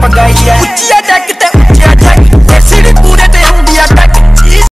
papagaya